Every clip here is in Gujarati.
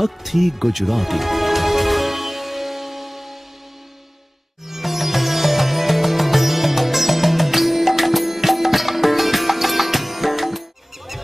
હકથી ગુજરાતી.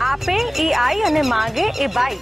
આપે એ આઈ અને માંગે એ બાઈ.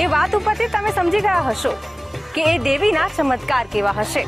એ વાત ઉપરથી તમે સમજી ગયા હશો કે એ દેવીના ચમત્કાર કેવા હશે.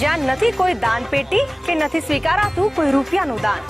જ્યાં નથી કોઈ દાન પેટી કે નથી સ્વીકારાતું કોઈ રૂપિયાનું દાન.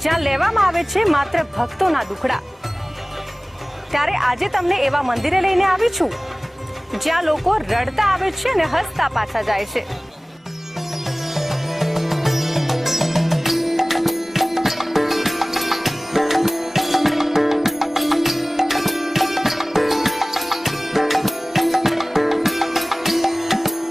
જ્યાં લેવામાં આવે છે માત્ર ભક્તોના દુખડા. ત્યારે આજે તમને એવા મંદિરે લઈને આવી છું, જ્યાં લોકો રડતા આવે છે અને હસતા પાછા જાય છે.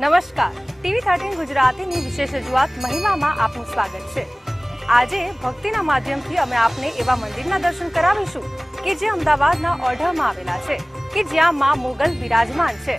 નમસ્કાર. ટીવી થર્ટીન ગુજરાતીની વિશેષ રજૂઆત મહિમામાં આપનું સ્વાગત છે. આજે ભક્તિના માધ્યમથી અમે આપને એવા મંદિરના દર્શન કરાવીશું કે જે અમદાવાદના ઓઢામાં આવેલા છે, કે જ્યાં માં મુગલ બિરાજમાન છે.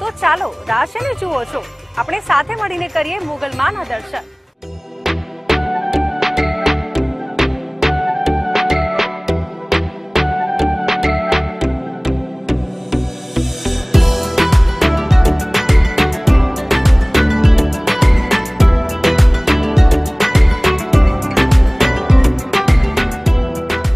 તો ચાલો રાશિને જુઓ છો? આપણે સાથે મળીને કરીએ મુગલ માના દર્શન.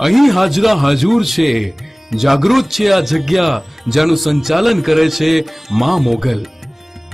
અહીં હાજરા હાજુર છે. જાગૃત છે આ જગ્યા જેનું સંચાલન કરે છે મા મોગલ.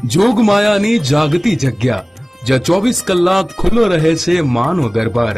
જોગ માયાની જાગતી જગ્યા, જ્યાં ચોવીસ કલાક ખુલ્લો રહે છે માનો દરબાર,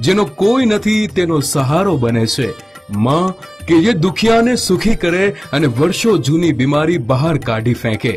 જેનો કોઈ નથી તેનો સહારો બને છે. માં કે જે દુખિયાને સુખી કરે અને વર્ષો જૂની બીમારી બહાર કાઢી ફેંકે.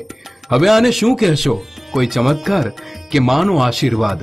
હવે આને શું કહેશો? કોઈ ચમત્કાર કે માનો આશીર્વાદ?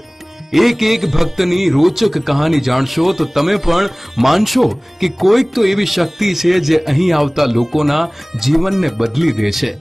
એક એક ભક્તની રોચક કહાની જાણશો, તો તમે પણ માનશો કે કોઈક તો એવી શક્તિ છે જે અહીં આવતા લોકોના જીવનને બદલી દે છે.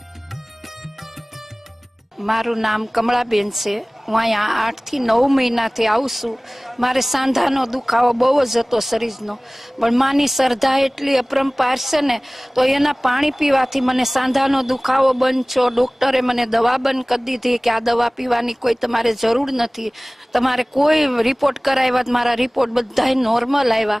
મારું નામ કમળાબેન છે. હું અહીંયા આઠથી નવ મહિનાથી આવું છું. મારે સાંધાનો દુખાવો બહુ જ હતો શરીરનો. પણ માની શ્રદ્ધા એટલી અપરંપાર છે ને, તો એના પાણી પીવાથી મને સાંધાનો દુખાવો બંધ છો. ડૉક્ટરે મને દવા બંધ કરી દીધી કે આ દવા પીવાની કોઈ તમારે જરૂર નથી. તમારે કોઈ રિપોર્ટ કરાવ્યા મારા રિપોર્ટ બધાય નોર્મલ આવ્યા.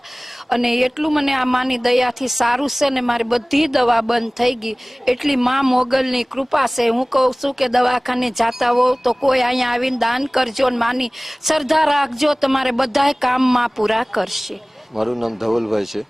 અને એટલું મને આ માની દયાથી સારું છે ને મારી બધી દવા બંધ થઈ ગઈ. એટલી મા મોગલની કૃપા છે. હું કહું છું કે દવાખાને જાતા હોવ તો કોઈ અહીંયા આવીને દાન કરજો ને માની શ્રદ્ધા રાખજો, તમારે બધાય કામમાં પૂરા કરશે. મારું નામ ધવલભાઈ છે.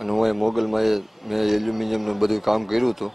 અને હું એ મોગલમાં મેં એલ્યુમિનિયમનું બધું કામ કર્યું હતું.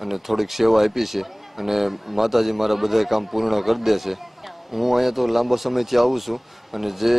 અને થોડીક સેવા આપી છે. અને માતાજી મારા બધા કામ પૂર્ણ કરી દે છે. હું અહીંયા તો લાંબો સમયથી આવું છું અને જે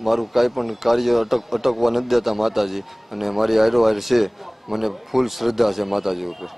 મારું કાંઈ પણ કાર્ય અટક, અટકવા નથી દેતા માતાજી અને મારી આયરો આયર છે, મને ફૂલ શ્રદ્ધા છે માતાજી ઉપર.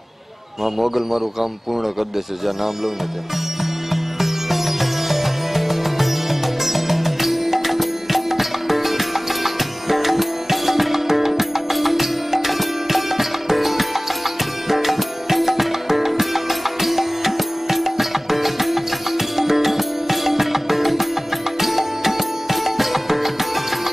મા મોગલ મારું કામ પૂર્ણ કરી દેશે, જ્યાં નામ લઉં ને ત્યાં.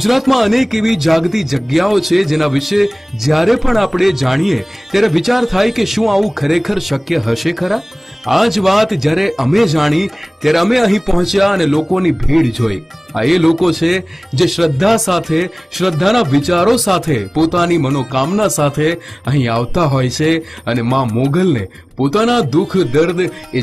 ગુજરાતમાં અનેક એવી જાગતી જગ્યાઓ છે જેના વિશે જ્યારે પણ આપણે જાણીએ, ત્યારે વિચાર થાય કે શું આવું ખરેખર શક્ય હશે ખરા? આ જ વાત જ્યારે અમે જાણી, ત્યારે અમે અહીં પહોંચ્યા અને લોકોની ભીડ જોઈ. આ એ લોકો છે જે શ્રદ્ધા સાથે, શ્રદ્ધાના વિચારો સાથે, પોતાની મનોકામના સાથે અહીં આવતા હોય છે અને માં મોગલને પોતાના દુઃખ, દર્દ એ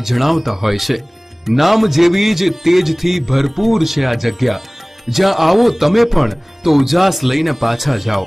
જણાવતા હોય છે. નામ જેવી જ તેજથી ભરપૂર છે આ જગ્યા. જ્યાં આવો તમે પણ, તો ઉજાસ લઈને પાછા જાઓ.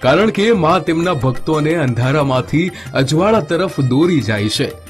કારણ કે માં તેમના ભક્તોને અંધારામાંથી અજવાળા તરફ દોરી જાય છે.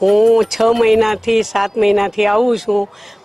હું છ મહિનાથી, સાત મહિનાથી આવું છું.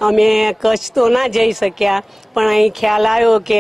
અમે કચ્છ તો ના જઈ શક્યા, પણ અહીં ખ્યાલ આવ્યો કે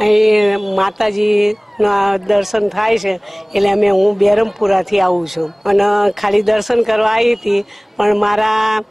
અહીં માતાજીના દર્શન થાય છે, એટલે અમે હું બેરમપુરાથી આવું છું. અને ખાલી દર્શન કરવા આવી હતી, પણ મારા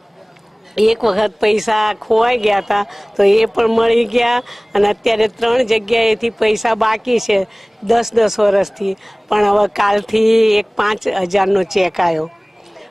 એક વખત પૈસા ખોવાઈ ગયા હતા, તો એ પણ મળી ગયા, અને અત્યારે ત્રણ જગ્યાએથી પૈસા બાકી છે, દસ દસ વર્ષથી. પણ હવે કાલથી એક પાંચ હજારનો ચેક આવ્યો.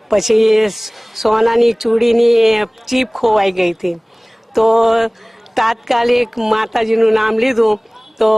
પછી સોનાની ચૂડીની ચીપ ખોવાઈ ગઈ હતી. તો તાત્કાલિક માતાજીનું નામ લીધું તો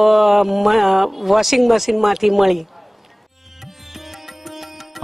વોશિંગ મશીનમાંથી મળી.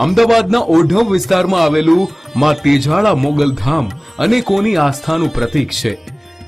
અમદાવાદના ઓઢવ વિસ્તારમાં આવેલું માં તેજાળા મોગલ ધામ અનેકોની આસ્થાનું પ્રતીક છે,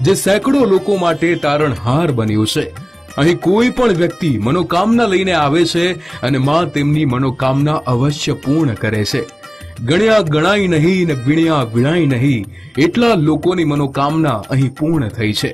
જે સેંકડો લોકો માટે તારણહાર બન્યું છે. અહીં કોઈ પણ વ્યક્તિ મનોકામના લઈને આવે છે અને માં તેમની મનોકામના અવશ્ય પૂર્ણ કરે છે. ગણ્યા ગણાય નહીં ને વિણ્યા વિણાય નહીં એટલા લોકોની મનોકામના અહીં પૂર્ણ થઈ છે.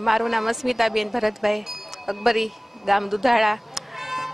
મારું નામ અસ્મિતાબેન ભરતભાઈ અકબરી ગામ દુધાળા.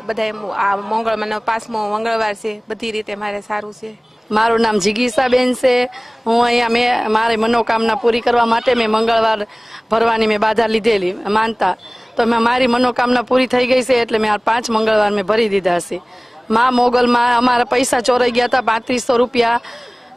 બધા આ મંગળ પાંચમો મંગળવાર છે બધી રીતે મારે સારું છે. મારું નામ જિગીસાબેન છે. હું અહીંયા મેં મારી મનોકામના પૂરી કરવા માટે મેં મંગળવાર ભરવાની મેં બાધા લીધેલી માનતા. તો મેં મારી મનોકામના પૂરી થઈ ગઈ છે એટલે મેં આ પાંચ મંગળવાર મેં ભરી દીધા છે. માં મોગલમાં અમારા પૈસા ચોરાઈ ગયા હતા, પાંત્રીસો રૂપિયા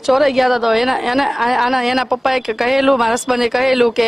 ચોરાઈ ગયા હતા. તો એના એના આના એના પપ્પાએ કહેલું, મારા હસબન્ડે કહેલું કે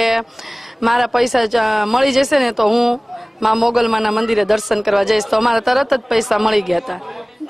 મારા પૈસા મળી જશે ને તો હું માં મોગલમાના મંદિરે દર્શન કરવા જઈશ. તો અમારા તરત જ પૈસા મળી ગયા હતા.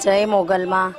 જય મોગલમાં.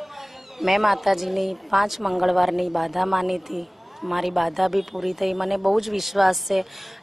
મેં માતાજીની પાંચ મંગળવારની બાધા માની હતી. મારી બાધા બી પૂરી થઈ. મને બહુ જ વિશ્વાસ છે.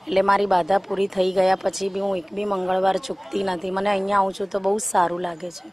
એટલે મારી બાધા પૂરી થઈ ગયા પછી બી હું એક બી મંગળવાર ચૂકતી નથી. મને અહીંયા આવું છું તો બહુ સારું લાગે છે.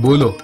બોલો,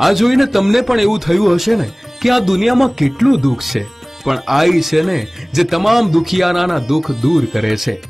આ જોઈને તમને પણ એવું થયું હશે ને કે આ દુનિયામાં કેટલું દુઃખ છે? પણ આઈ છે ને જે તમામ દુખિયારાના દુઃખ દૂર કરે છે.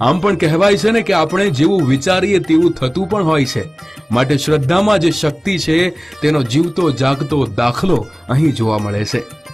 આમ પણ કહેવાય છે ને કે આપણે જેવું વિચારીએ તેવું થતું પણ હોય છે. માટે શ્રદ્ધામાં જે શક્તિ છે, તેનો જીવતો, જાગતો દાખલો અહીં જોવા મળે છે.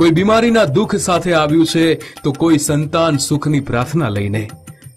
કોઈ બીમારીના દુઃખ સાથે આવ્યું છે, તો કોઈ સંતાન સુખની પ્રાર્થના લઈને.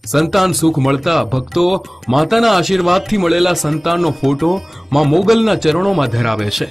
સંતાન સુખ મળતા ભક્તો માતાના આશીર્વાદથી મળેલા સંતાનનો ફોટો માં મોગલના ચરણોમાં ધરાવે છે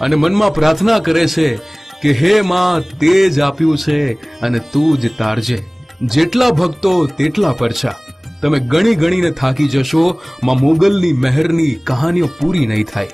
અને મનમાં પ્રાર્થના કરે છે કે હે માં તે જ આપ્યું છે અને તું જ તારજે. જેટલા ભક્તો તેટલા પરછા. તમે ગણી ગણીને થાકી જશો, માં મોગલની મહેરની કહાનીઓ પૂરી નહીં થાય.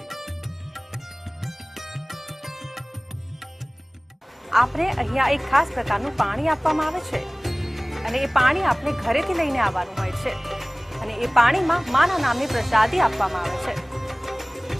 આપણે અહીંયા એક ખાસ પ્રકારનું પાણી આપવામાં આવે છે. અને એ પાણી આપણે ઘરેથી લઈને આવવાનું હોય છે. અને એ પાણીમાં માના નામની પ્રસાદી આપવામાં આવે છે.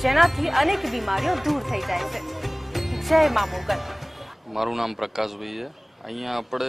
જેનાથી અનેક બીમારીઓ દૂર થઈ જાય છે. જય મા મોગલ. મારું નામ પ્રકાશભાઈ છે. અહીંયા આપણે,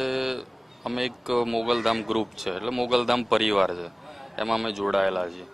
અમે એક મોગલધામ ગ્રુપ છે. એટલે મોગલધામ પરિવાર છે. એમાં અમે જોડાયેલા છીએ.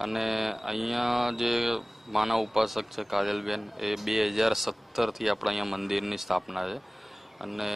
અને અહીંયા જે માના ઉપાસક છે કાજલબેન, એ બે હજાર સત્તરથી આપણે અહીંયા મંદિરની સ્થાપના છે. અને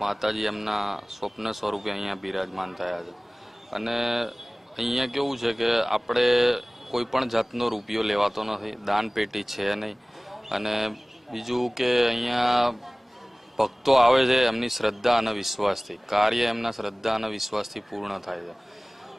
માતાજી એમના સ્વપ્ન સ્વરૂપે અહીંયા બિરાજમાન થયા છે. અને અહીંયા કેવું છે કે આપણે કોઈ પણ જાતનો રૂપિયો લેવાતો નથી દાન પેટી છે નહીં. અને બીજું કે અહીંયા ભક્તો આવે છે એમની શ્રદ્ધા અને વિશ્વાસથી, કાર્ય એમના શ્રદ્ધા અને વિશ્વાસથી પૂર્ણ થાય છે.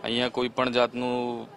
અહીંયા કોઈ પણ જાતનું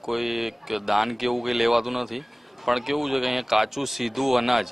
કોઈ દાન કે એવું કંઈ લેવાતું નથી. પણ કેવું છે કે અહીંયા કાચું સીધું અનાજ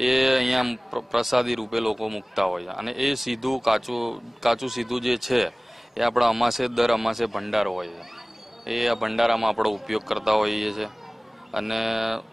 એ અહીંયા પ્ર- પ્રસાદી રૂપે લોકો મૂકતા હોય. અને એ સીધું કાચું કાચું સીધું જે છે, એ આપણા અમાસે દર અમાસે ભંડાર હોય છે. એ આ ભંડારામાં આપણો ઉપયોગ કરતા હોઈએ છીએ. અને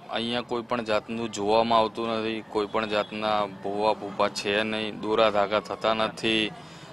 અહીંયા કોઈ પણ જાતનું જોવામાં આવતું નથી, કોઈ પણ જાતના ભૂવા ભૂભા છે નહીં, દોરા ધાગા થતા નથી.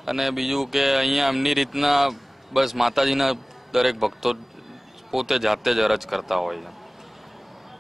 અને બીજું કે અહીંયા એમની રીતના બસ માતાજીના દરેક ભક્તો પોતે જાતે જ અરજ કરતા હોય છે.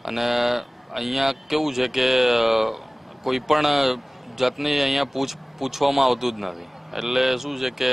અને અહીંયા કેવું છે કે કોઈ પણ જાતની અહીંયા પૂછ, પૂછવામાં આવતું જ નથી. એટલે શું છે કે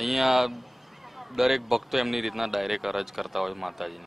અહીંયા દરેક ભક્તો એમની રીતના ડાયરેક્ટ અરજ કરતા હોય માતાજીને.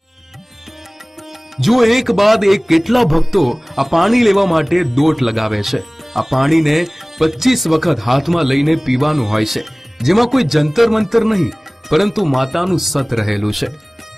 જો એક બાદ એક કેટલા ભક્તો આ પાણી લેવા માટે દોટ લગાવે છે? આ પાણીને 25 વખત હાથમાં લઈને પીવાનું હોય છે. જેમાં કોઈ જંતર મંતર નહીં, પરંતુ માતાનું સત રહેલું છે.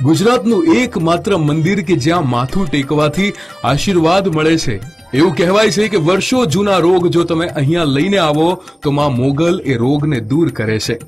ગુજરાતનું એકમાત્ર મંદિર કે જ્યાં માથું ટેકવાથી આશીર્વાદ મળે છે એવું કહેવાય છે કે વર્ષો જૂના રોગ જો તમે અહીંયા લઈને આવો, તો માં મોગલ એ રોગને દૂર કરે છે.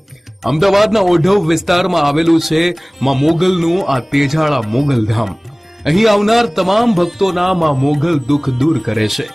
અમદાવાદના ઓઢવ વિસ્તારમાં આવેલું છે માં મોગલનું આ તેજાળા મોગલ ધામ. અહીં આવનાર તમામ ભક્તોના માં મોગલ દુઃખ દૂર કરે છે.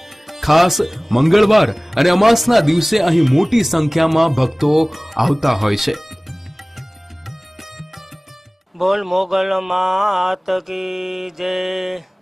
ખાસ મંગળવાર અને અમાસના દિવસે અહીં મોટી સંખ્યામાં ભક્તો આવતા હોય છે. બોલ મોગલ માત કી જય.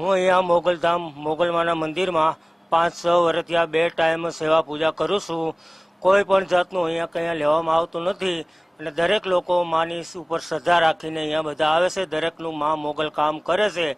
હું અહીંયા મોગલધામ, મોગલમાના મંદિરમાં પાંચ છ વર્ષથી બે ટાઈમ સેવા પૂજા કરું છું. કોઈ પણ જાતનું અહીંયા કંઈ લેવામાં આવતું નથી અને દરેક લોકો માની ઉપર શ્રદ્ધા રાખીને અહીંયા બધા આવે છે. દરેકનું મા મોગલ કામ કરે છે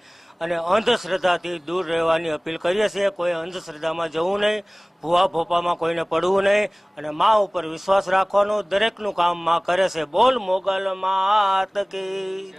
અને અંધશ્રદ્ધાથી દૂર રહેવાની અપીલ કરીએ છીએ. કોઈ અંધશ્રદ્ધામાં જવું નહીં, ભૂવા ભોપામાં કોઈને પડવું નહીં અને મા ઉપર વિશ્વાસ રાખવાનો દરેકનું કામમાં કરે છે. બોલ મોગલ માત કી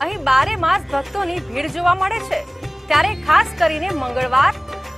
અહીં બારે માસ ભક્તોની ભીડ જોવા મળે છે. ત્યારે ખાસ કરીને મંગળવાર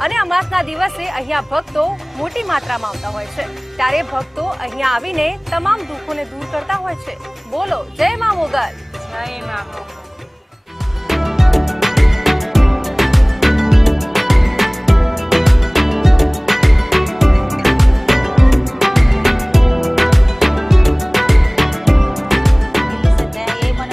અને અમાસના દિવસે અહીંયા ભક્તો મોટી માત્રામાં આવતા હોય છે. ત્યારે ભક્તો અહીંયા આવીને તમામ દુઃખોને દૂર કરતા હોય છે. બોલો, જય મા મોગલ. જય મા મોગલ.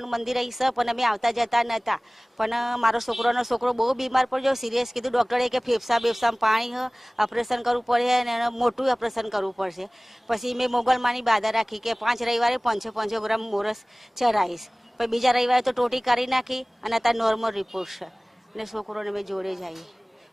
નથી મંદિર અહીં છે પણ અમે આવતા જતા નહોતા પણ મારો છોકરોનો છોકરો બહુ બીમાર પડ્યો, સિરિયસ કીધું ડૉક્ટરે કે ફેફસા બેફસામાં પાણી ઓપરેશન કરવું પડે અને એનું મોટું ઓપરેશન કરવું પડશે. પછી મેં મોગલમાની બાધા રાખી કે પાંચ રવિવારે પાંચસો પાંચસો ગ્રામ મોરસ ચરાવીશ પછી બીજા રવિવારે તો ટોટી કાઢી નાખી અને અત્યારે નોર્મલ રિપોર્ટ છે. અને છોકરોને મેં જોડે જઈએ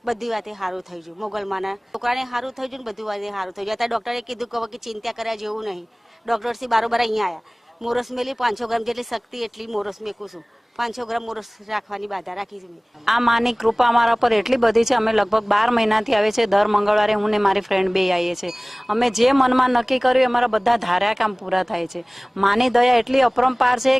બધી વાતે સારું થઈ ગયું. મોગલમાના છોકરાને સારું થઈ ગયું ને બધી વાતે સારું થઈ ગયું. અત્યારે ડૉક્ટરે કીધું કે ચિંતા કર્યા જેવું નહીં. ડૉક્ટરથી બારોબાર અહીંયા આવ્યા મોરસ મેલી, પાંચસો ગ્રામ જેટલી શક્તિ એટલી મોરસ મેકું છું. પાંચસો ગ્રામ મોરસ રાખવાની બાધા રાખી છે આ માની કૃપા અમારા પર એટલી બધી છે, અમે લગભગ બાર મહિનાથી આવે છે, દર મંગળવારે હું ને મારી ફ્રેન્ડ બે આવીએ છીએ. અમે જે મનમાં નક્કી કર્યું અમારા બધા ધાર્યા કામ પૂરા થાય છે. માની દયા એટલી અપરંપાર છે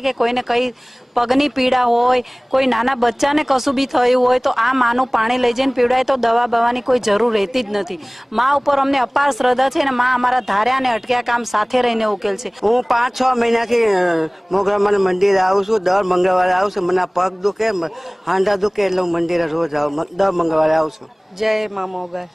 કે કોઈને કઈ પગની પીડા હોય કોઈ નાના બચ્ચાને કશું બી થયું હોય તો આ માનું પાણી લઈ જઈને પીવડાય તો દવા બવાની કોઈ જરૂર રહેતી જ નથી. મા ઉપર અમને અપાર શ્રદ્ધા છે ને મા અમારા ધાર્યા અને અટક્યા કામ સાથે રહીને ઉકેલ છે. હું પાંચ છ મહિનાથી મોગરામાના મંદિર આવું છું દર મંગળવારે આવું છું મને પગ દુખે હાંડા દુખે એટલે હું મંદિરે રોજ આવું દર મંગળવારે આવું છું. જય મા મોગલ.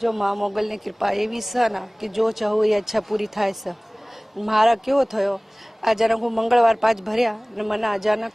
જો મા મોગલની કૃપા એવી છે ને કે જો ચાહું એ ઈચ્છા પૂરી થાય છે. મારા કેવો થયો? અચાનક હું મંગળવાર પાંચ ભર્યા અને મને અચાનક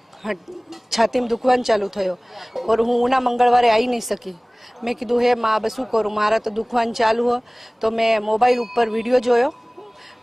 છાતીમાં દુખવાનું ચાલુ થયો. ઓર હું ઉના મંગળવારે આવી નહીં શકી. મેં કીધું, હે મા બસ શું કરું? મારા તો દુખવાનું ચાલુ હો. તો મેં મોબાઈલ ઉપર વીડિયો જોયો.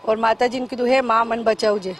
ઓર માતાજીને કીધું, હે મા, મને બચાવજે.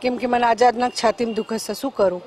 કેમ કે મને અચાનક છાતીમાં દુખે શું કરું?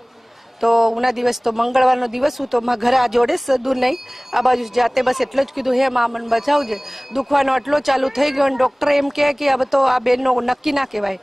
તો ઉના દિવસ તો મંગળવારનો દિવસ હું તો ઘરે આ જોડે દૂર નહીં. આ બાજુ જાતે બસ એટલું જ કીધું, હે મા, મને બચાવજે. દુખવાનો આટલો ચાલુ થઈ ગયો અને ડૉક્ટર એમ કહે કે હવે તો આ બેનનો નક્કી ના કહેવાય.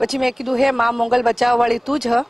પછી મેં કીધું, હે મા મંગલ બચાવવાળી તું જ હ.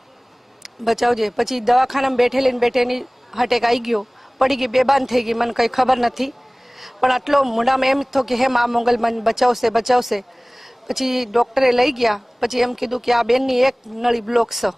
બચાવજે. પછી દવાખાનામાં બેઠેલી બેઠેની હટેક આવી ગયો. પડી ગઈ, બેબાન થઈ ગઈ, મને કંઈ ખબર નથી. પણ આટલો મોઢામાં એમ થયો કે, હે મા મંગલ મને બચાવશે બચાવશે. પછી ડૉક્ટરે લઈ ગયા. પછી એમ કીધું કે, આ બેનની એક નળી બ્લોક છે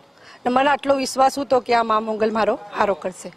ને મને આટલો વિશ્વાસ હતો કે, આ મા મંગલ મારો હારો કરશે.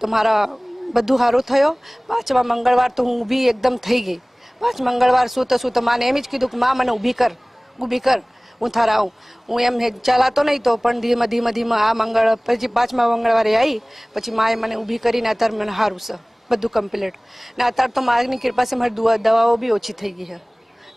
તો મારા બધું સારું થયો. પાંચમા મંગળવાર તો હું ઊભી એકદમ થઈ ગઈ. પાંચ મંગળવાર શું તો શું તો માને એમ જ કીધું કે, મા, મને ઊભી કર ઊભી કર. હું થારા હું એમ ચલાતો નહીં તો પણ ધીમે ધીમે ધીમે આ મંગળ, પછી પાંચમા મંગળવારે આવી પછી માએ મને ઊભી કરીને અત્યારે મને સારું છે, બધું કમ્પ્લીટ ને અત્યારે તો માની કૃપા છે મારી દવાઓ બી ઓછી થઈ ગઈ છે.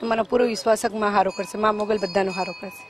મને પૂરો વિશ્વાસમાં સારો કરશે, મા મોગલ બધાનો સારો કરશે.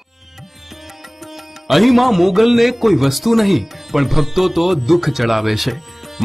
અહીં માં મોગલને કોઈ વસ્તુ નહીં, પણ ભક્તો તો દુઃખ ચડાવે છે.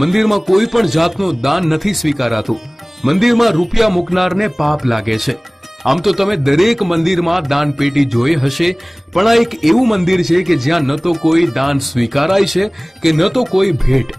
મંદિરમાં કોઈ પણ જાતનું દાન નથી સ્વીકારાતું. મંદિરમાં રૂપિયા મૂકનારને પાપ લાગે છે. આમ તો તમે દરેક મંદિરમાં દાન પેટી જોઈ હશે. પણ આ એક એવું મંદિર છે કે જ્યાં ન તો કોઈ દાન સ્વીકારાય છે કે ન તો કોઈ ભેટ.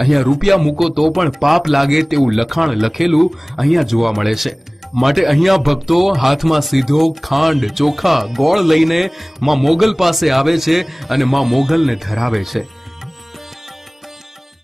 અહીંયા રૂપિયા મૂકો તો પણ પાપ લાગે તેવું લખાણ લખેલું અહીંયા જોવા મળે છે. માટે અહીંયા ભક્તો હાથમાં સીધો ખાંડ, ચોખા, ગોળ લઈને માં મોગલ પાસે આવે છે અને માં મોગલને ધરાવે છે.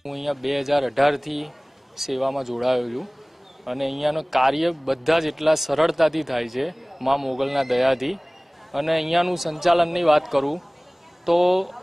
હું અહીંયા બે હજાર અઢારથી સેવામાં જોડાયો છું અને અહીંયાનું કાર્ય બધા જ એટલા સરળતાથી થાય છે, મા મોગલના દયાથી. અને અહીંયાનું સંચાલનની વાત કરું, તો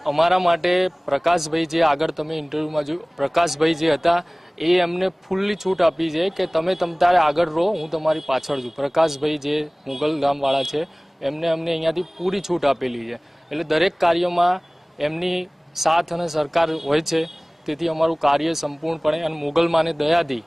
અમારા માટે પ્રકાશભાઈ જે આગળ તમે ઇન્ટરવ્યૂમાં જોયું, પ્રકાશભાઈ જે હતા, એ એમને ફૂલ્લી છૂટ આપી છે કે તમે તમ તારે આગળ રહો, હું તમારી પાછળ છું. પ્રકાશભાઈ જે મુગલ ગામવાળા છે, એમને અમને અહીંયાથી પૂરી છૂટ આપેલી છે. એટલે દરેક કાર્યોમાં એમની સાથ અને સરકાર હોય છે, તેથી અમારું કાર્ય સંપૂર્ણપણે અને મુગલમાને દયાથી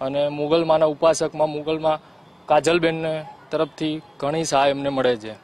અને મુગલમાના ઉપાસકમાં મુગલમાં કાજલબેનને તરફથી ઘણી સહાય એમને મળે છે.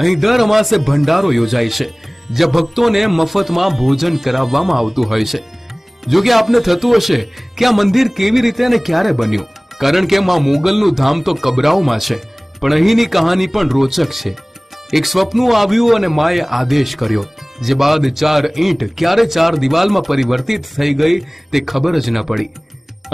અહીં દર અમાસે ભંડારો યોજાય છે જે ભક્તોને મફતમાં ભોજન કરાવવામાં આવતું હોય છે. જો કે આપને થતું હશે કે આ મંદિર કેવી રીતે અને ક્યારે બન્યું? કારણ કે માં મોગલનું ધામ તો કબરાઓમાં છે, પણ અહીંની કહાની પણ રોચક છે. એક સ્વપ્નું આવ્યું અને માએ આદેશ કર્યો. જે બાદ ચાર ઈંટ ક્યારે ચાર દિવાલમાં પરિવર્તિત થઈ ગઈ તે ખબર જ ન પડી.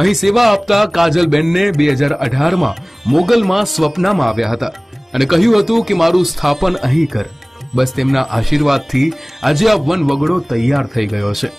અહીં સેવા આપતા કાજલબેનને બે હજાર અઢારમાં મોગલમાં સ્વપ્નમાં આવ્યા હતા અને કહ્યું હતું કે મારું સ્થાપન અહીં કર. બસ તેમના આશીર્વાદથી આજે આ વન વગડો તૈયાર થઈ ગયો છે.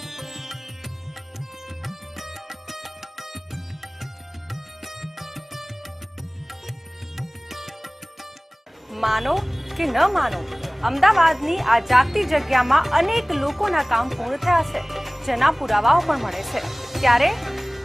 અમદાવાદની આ જાગતી જગ્યામાં અનેક લોકોના કામ પૂર્ણ થયા છે. જેના પુરાવાઓ પણ મળે છે. ત્યારે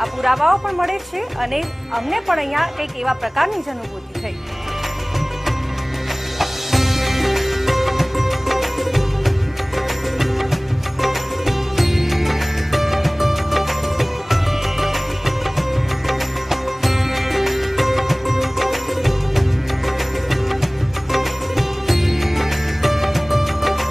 આ પુરાવાઓ પણ મળે છે અને અમને પણ અહીંયા કંઈક એવા પ્રકારની જ અનુભૂતિ થઈ.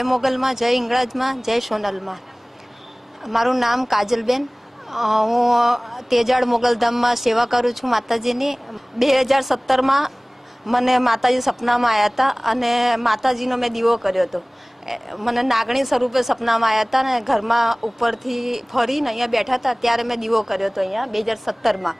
જય મોગલમાં, જય ઇંગળાજમાં, જય સોનલમાં. મારું નામ કાજલબેન. હું તેજાડ મોગલધામમાં સેવા કરું છું માતાજીની. બે હજાર સત્તરમાં મને માતાજી સપનામાં આવ્યા હતા અને માતાજીનો મેં દીવો કર્યો હતો. મને નાગણી સ્વરૂપે સપનામાં આવ્યા હતા ને ઘરમાં ઉપરથી ફરીને અહીંયા બેઠા હતા ત્યારે મેં દીવો કર્યો હતો અહીંયા બે હજાર સત્તરમાં.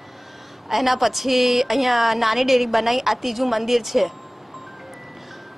એના પછી અહીંયા નાની ડેરી બનાવી આ ત્રીજું મંદિર છે.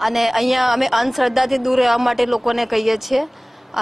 અને અહીંયા અમે અંધશ્રદ્ધાથી દૂર રહેવા માટે લોકોને કહીએ છીએ.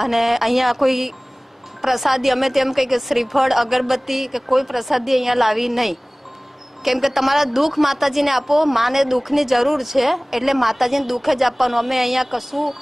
અને અહીંયા કોઈ પ્રસાદી, અમે તેમ કહીએ કે શ્રીફળ, અગરબત્તી કે કોઈ પ્રસાદી અહીંયા લાવી નહીં. કેમ કે તમારા દુઃખ માતાજીને આપો, માને દુઃખની જરૂર છે, એટલે માતાજીને દુઃખ જ આપવાનું. અમે અહીંયા કશું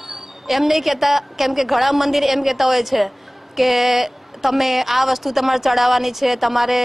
એમ નહીં કહેતા, કેમ કે ઘણા મંદિર એમ કહેતા હોય છે કે તમે આ વસ્તુ તમારે ચડાવવાની છે, તમારે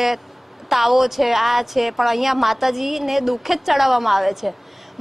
તાવો છે, આ છે, પણ અહીંયા માતાજીને દુઃખે જ ચડાવવામાં આવે છે.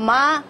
માં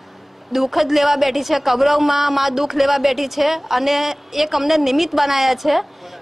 દુઃખ જ લેવા બેઠી છે. કબરવમાં માં દુઃખ લેવા બેઠી છે અને એક અમને નિમિત્ત બનાવ્યા છે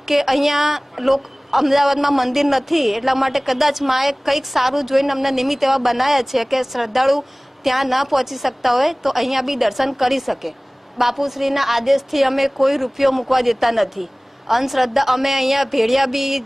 કે અહીંયા લોક અમદાવાદમાં મંદિર નથી. એટલા માટે કદાચ માએ કંઈક સારું જોઈને અમને નિમિત્ત એવા બનાવ્યા છે કે શ્રદ્ધાળુ ત્યાં ન પહોંચી શકતા હોય તો અહીંયા બી દર્શન કરી શકે. બાપુશ્રીના આદેશથી અમે કોઈ રૂપિયો મૂકવા દેતા નથી. અંધશ્રદ્ધા અમે અહીંયા ભેડિયા બી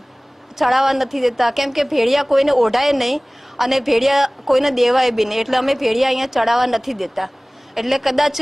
ચડાવવા નથી દેતા. કેમ કે ભેડિયા કોઈને ઓઢાય નહીં અને ભેડિયા કોઈને દેવાય બી નહીં. એટલે અમે ભેડિયા અહીંયા ચડાવવા નથી દેતા. એટલે કદાચ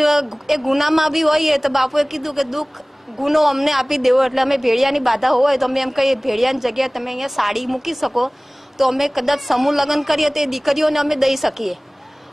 એ ગુનામાં બી હોઈએ તો બાપુએ કીધું કે દુઃખ, ગુનો અમને આપી દેવો, એટલે અમે ભેડિયાની બાધા હોય તો અમે એમ કહીએ ભેડિયાની જગ્યાએ તમે અહીંયા સાડી મૂકી શકો, તો અમે કદાચ સમૂહ લગ્ન કરીએ તો એ દીકરીઓને અમે દઈ શકીએ.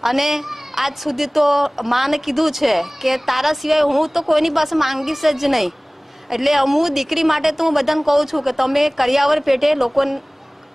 અને આજ સુધી તો માને કીધું છે કે તારા સિવાય હું તો કોઈની પાસે માંગીશ જ નહીં. એટલે હું દીકરી માટે તો હું બધાને કહું છું કે તમે કરિયાવર પેટે લોકોને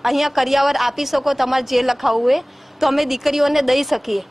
અહીંયા કરિયાવર આપી શકો, તમારે જે લખાવવું હોય, તો અમે દીકરીઓને દઈ શકીએ.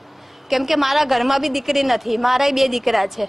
કેમ કે મારા ઘરમાં બી દીકરી નથી મારા બે દીકરા છે.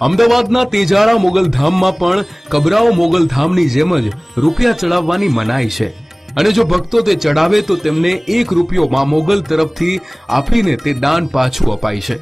અમદાવાદના તેજાળા મોગલધામમાં પણ કબરાઓ મોગલધામની જેમ જ રૂપિયા ચડાવવાની મનાઈ છે. અને જો ભક્તો તે ચડાવે તો તેમને એક રૂપિયો માં મોગલ તરફથી આપીને તે દાન પાછું અપાય છે.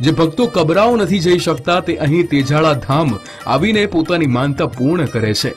જે ભક્તો કબરાઓ નથી જઈ શકતા તે અહીં તેજાળા ધામ આવીને પોતાની માનતા પૂર્ણ કરે છે.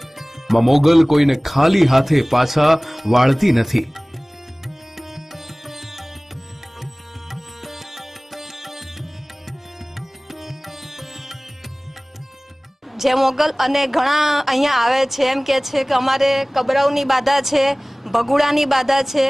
માં મોગલ કોઈને ખાલી હાથે પાછા વાળતી નથી. જે મોગલ અને ઘણા અહીંયા આવે છે, એમ કે છે કે અમારે કબરાઉની બાધા છે, ભગુડાની બાધા છે,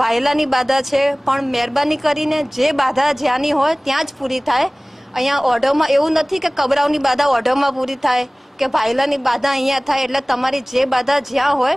ભાયલાની બાધા છે, પણ મહેરબાની કરીને જે બાધા જ્યાંની હોય ત્યાં જ પૂરી થાય. અહીંયા ઓઢવમાં એવું નથી કે કબરાઉની બાધા ઓઢવમાં પૂરી થાય, કે ભાયલાની બાધા અહીંયા થાય, એટલે તમારી જે બાધા જ્યાં હોય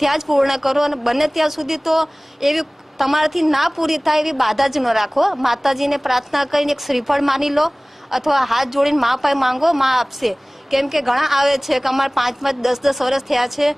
ત્યાં જ પૂર્ણ કરો અને બને ત્યાં સુધી તો એવી તમારાથી ના પૂરી થાય એવી બાધા જ ન રાખો. માતાજીને પ્રાર્થના કરીને એક શ્રીફળ માની લો, અથવા હાથ જોડીને મા પાસે માંગો, મા આપશે. કેમ કે ઘણા આવે છે કે અમારે પાંચ પાંચ દસ દસ વર્ષ થયા છે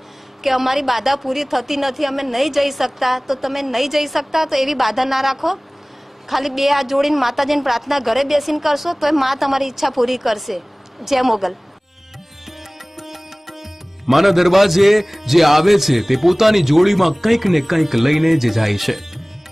કે અમારી બાધા પૂરી થતી નથી, અમે નહીં જઈ શકતા. તો તમે નહીં જઈ શકતા તો એવી બાધા ના રાખો. ખાલી બે હાથ જોડીને માતાજીની પ્રાર્થના ઘરે બેસીને કરશો તો મા તમારી ઈચ્છા પૂરી કરશે. જય મોગલ. માના દરવાજે જે આવે છે તે પોતાની જોડીમાં કંઈક ને કંઈક લઈને જ જાય છે.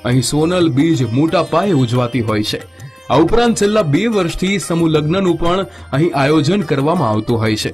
અહીં સોનલ બીજ મોટા પાયે ઉજવાતી હોય છે. આ ઉપરાંત છેલ્લા બે વર્ષથી સમૂહ લગ્નનું પણ અહીં આયોજન કરવામાં આવતું હોય છે.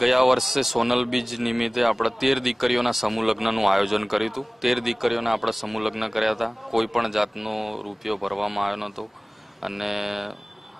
ગયા વર્ષે સોનલ બીજ નિમિત્તે આપણે તેર દીકરીઓના સમૂહ લગ્નનું આયોજન કર્યું હતું. તેર દીકરીઓના આપણે સમૂહ લગ્ન કર્યા હતા. કોઈ પણ જાતનો રૂપિયો ભરવામાં આવ્યો નહોતો. અને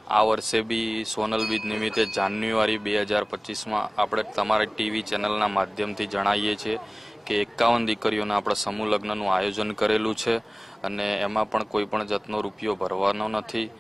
આ વર્ષે બી સોનલ બીજ નિમિત્તે જાન્યુઆરી બે હજાર પચીસમાં આપણે તમારી ટીવી ચેનલના માધ્યમથી જણાવીએ છીએ કે એકાવન દીકરીઓના આપણે સમૂહ લગ્નનું આયોજન કરેલું છે અને એમાં પણ કોઈ પણ જાતનો રૂપિયો ભરવાનો નથી.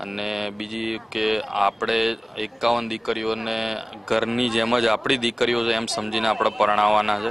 અને બીજી કે આપણે એકાવન દીકરીઓને ઘરની જેમ જ આપણી દીકરીઓ છે એમ સમજીને આપણે પરણાવવાના છે.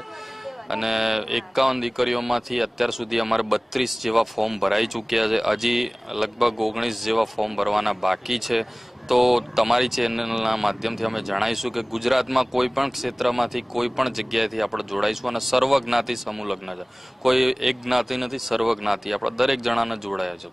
અને એકાવન દીકરીઓમાંથી અત્યાર સુધી અમારે બત્રીસ જેવા ફોર્મ ભરાઈ ચૂક્યા છે. હજી લગભગ ઓગણીસ જેવા ફોર્મ ભરવાના બાકી છે. તો તમારી ચેનલના માધ્યમથી અમે જણાવીશું કે ગુજરાતમાં કોઈ પણ ક્ષેત્રમાંથી, કોઈ પણ જગ્યાએથી આપણે જોડાઈશું અને સર્વ જ્ઞાતિ સમૂહ લગ્ન છે. કોઈ એક જ્ઞાતિ નથી સર્વ જ્ઞાતિ આપણે દરેક જણાને જોડાયા છે.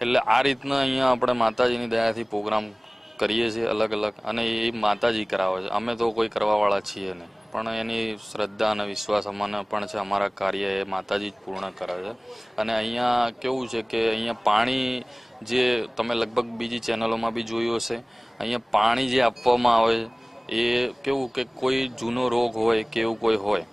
એટલે આ રીતના અહીંયા આપણે માતાજીની દયાથી પ્રોગ્રામ કરીએ છીએ અલગ અલગ અને એ માતાજી કરાવે છે. અમે તો કોઈ કરવાવાળા છીએ નહીં. પણ એની શ્રદ્ધા અને વિશ્વાસ અમને પણ છે. અમારા કાર્ય એ માતાજી જ પૂર્ણ કરે છે. અને અહીંયા કેવું છે કે અહીંયા પાણી જે તમે લગભગ બીજી ચેનલોમાં બી જોયું હશે, અહીંયા પાણી જે આપવામાં આવે, એ કેવું કે કોઈ જૂનો રોગ હોય કે એવું કોઈ હોય.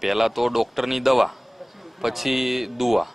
પહેલાં તો ડૉક્ટરની દવા, પછી દુઆ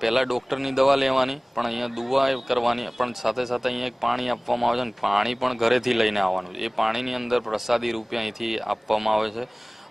પહેલાં ડૉક્ટરની દવા લેવાની, પણ અહીંયા દુવા કરવાની, પણ સાથે સાથે અહીંયા એક પાણી આપવામાં આવે છે ને પાણી પણ ઘરેથી લઈને આવવાનું. એ પાણીની અંદર પ્રસાદી રૂપે અહીંથી આપવામાં આવે છે.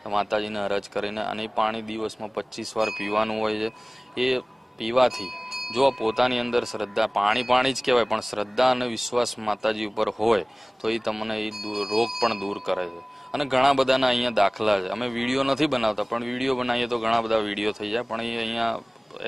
માતાજીને અરજ કરીને અને એ પાણી દિવસમાં પચીસ વાર પીવાનું હોય છે. એ પીવાથી જો પોતાની અંદર શ્રદ્ધા, પાણી પાણી જ કહેવાય, પણ શ્રદ્ધા અને વિશ્વાસ માતાજી ઉપર હોય, તો એ તમને એ રોગ પણ દૂર કરે છે. અને ઘણા બધાના અહીંયા દાખલા છે. અમે વીડિયો નથી બનાવતા, પણ વીડિયો બનાવીએ તો ઘણા બધા વીડિયો થઈ જાય, પણ એ અહીંયા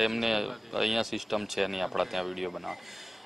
એમને અહીંયા સિસ્ટમ છે નહીં આપણા ત્યાં વીડિયો બનાવવા.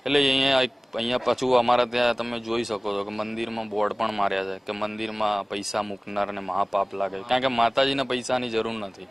એટલે અહીંયા અહીંયા પાછું અમારા ત્યાં તમે જોઈ શકો છો કે મંદિરમાં બોર્ડ પણ માર્યા છે, કે મંદિરમાં પૈસા મૂકનારને મહાપાપ લાગે કારણ કે માતાજીને પૈસાની જરૂર નથી.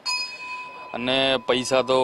અને પૈસા તો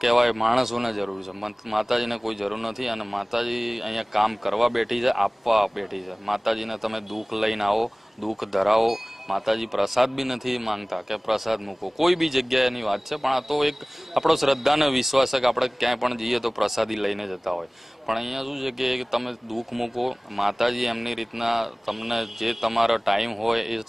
કહેવાય માણસોને જરૂર છે. માતાજીને કોઈ જરૂર નથી અને માતાજી અહીંયા કામ કરવા બેઠી છે, આપવા બેઠી છે. માતાજીને તમે દુઃખ લઈને આવો, દુઃખ ધરાવો. માતાજી પ્રસાદ બી નથી માંગતા કે પ્રસાદ મૂકો. કોઈ બી જગ્યાએની વાત છે, પણ આ તો એક આપણો શ્રદ્ધાને વિશ્વાસ કે આપણે ક્યાંય પણ જઈએ તો પ્રસાદી લઈને જતા હોય. પણ અહીંયા શું છે કે તમે દુઃખ મૂકો, માતાજી એમની રીતના તમને જે તમારો ટાઈમ હોય એ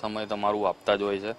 સમય તમારું આપતા જ હોય છે.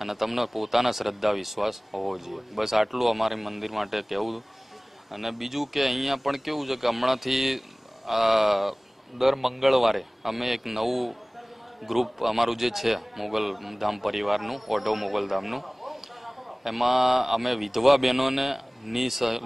અને તમને પોતાના શ્રદ્ધા વિશ્વાસ હોવો જોઈએ. બસ આટલું અમારે મંદિર માટે કહેવું. અને બીજું કે અહીંયા પણ કેવું છે કે હમણાંથી દર મંગળવારે અમે એક નવું ગ્રુપ અમારું જે છે, મોગલ ધામ પરિવારનું, ઓઢો મોગલ ધામનું, એમાં અમે વિધવા બહેનોને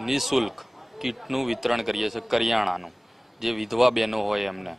નિઃશુલ્ક કીટનું વિતરણ કરીએ છીએ, કરિયાણાનું. જે વિધવા બહેનો હોય એમને.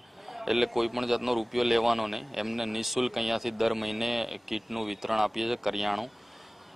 એટલે કોઈ પણ જાતનો રૂપિયો લેવાનો નહીં. એમને નિઃશુલ્ક અહીંયાથી દર મહિને કીટનું વિતરણ આપીએ છીએ કરિયાણું.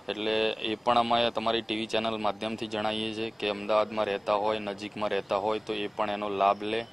એટલે એ પણ અમે તમારી ટીવી ચેનલ માધ્યમથી જણાવીએ છીએ કે અમદાવાદમાં રહેતા હોય, નજીકમાં રહેતા હોય તો એ પણ એનો લાભ લે.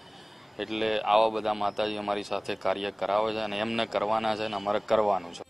એટલે આવા બધા માતાજી અમારી સાથે કાર્ય કરાવે છે અને એમને કરવાના છે અને અમારે કરવાનું છે.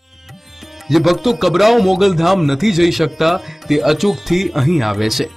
જે ભક્તો કબરાઓ મોગલધામ નથી જઈ શકતા, તે અચૂકથી અહીં આવે છે.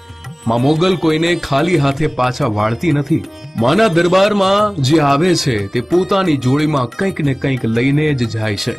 માં મોગલ કોઈને ખાલી હાથે પાછા વાળતી નથી. માના દરબારમાં જે આવે છે તે પોતાની જોડીમાં કંઈક ને કંઈક લઈને જ જાય છે.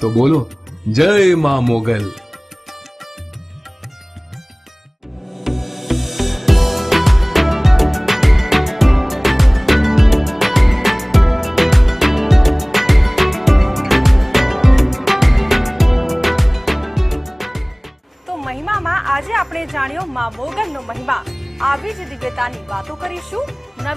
તો બોલો, જય મા મોગલ.